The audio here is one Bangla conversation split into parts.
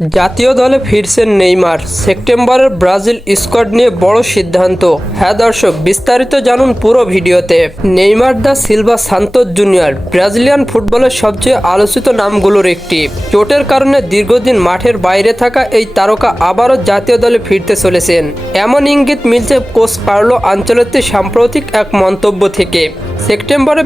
জাতীয় দলে ফিরছেন নেইমার। সেপ্টেম্বরের ব্রাজিল স্কোয়াড নিয়ে বড় সিদ্ধান্ত। হ্যাঁ দর্শক, বিস্তারিত জানুন পুরো ভিডিওতে। Neymar da Silva Santos junior, Brazilian ফুটবলের সবচেয়ে আলোচিত নামগুলোর একটি। চোটের কারণে দীর্ঘদিন মাঠের বাইরে থাকা এই তারকা আবারও জাতীয় দলে ফিরতে চলেছেন। এমন ইঙ্গিত মিলছে কোচ কার্লো আঞ্চলতির সাম্প্রতিক এক মন্তব্য থেকে। সেপ্টেম্বরে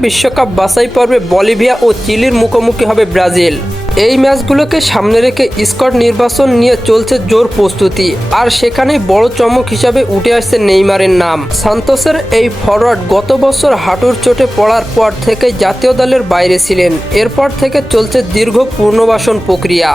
বিশ্বকাপ বাছাই পর্বে বলিভিয়া ও চিলির মুখোমুখি হবে ব্রাজিল। এই ম্যাচগুলোকে সামনে রেখে স্কট নির্বাচন নিয়ে চলছে জোর প্রস্তুতি, আর সেখানেই বড় চমক হিসাবে উঠে আসছে নেইমারের নাম। সান্তোসের এই ফরওয়ার্ড গত বছর হাঁটুর চোটে পড়ার পর থেকে জাতীয় দলের বাইরে ছিলেন, এরপর থেকে চলছে দীর্ঘ পুনর্বাসন প্রক্রিয়া।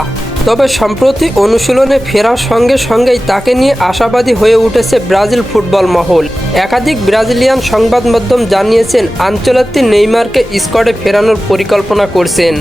তবে সম্প্রতি অনুশীলনে ফেরার সঙ্গে সঙ্গেই তাকে নিয়ে আশাবাদী হয়ে উঠেছে ব্রাজিল ফুটবল মহল। একাধিক ব্রাজিলিয়ান সংবাদ মাধ্যম জানিয়েছেন, আঞ্চলাত্তি নেইমারকে স্কোয়াডে ফেরানোর পরিকল্পনা করছেন।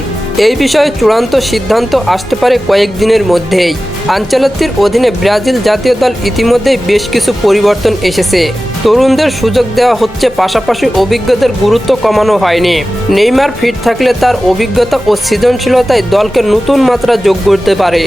এই বিষয়ে চূড়ান্ত সিদ্ধান্ত আসতে পারে কয়েকদিনের মধ্যেই। আঞ্চলাত্তির অধীনে ব্রাজিল জাতীয় দল ইতিমধ্যেই বেশ কিছু পরিবর্তন এসেছে। তরুণদের সুযোগ দেওয়া হচ্ছে পাশাপাশি অভিজ্ঞতার গুরুত্ব কমানো হয়নি। নেইমার ফিট থাকলে তার অভিজ্ঞতা ও সৃজনশীলতায় দলকে নতুন মাত্রা যোগ করতে পারে।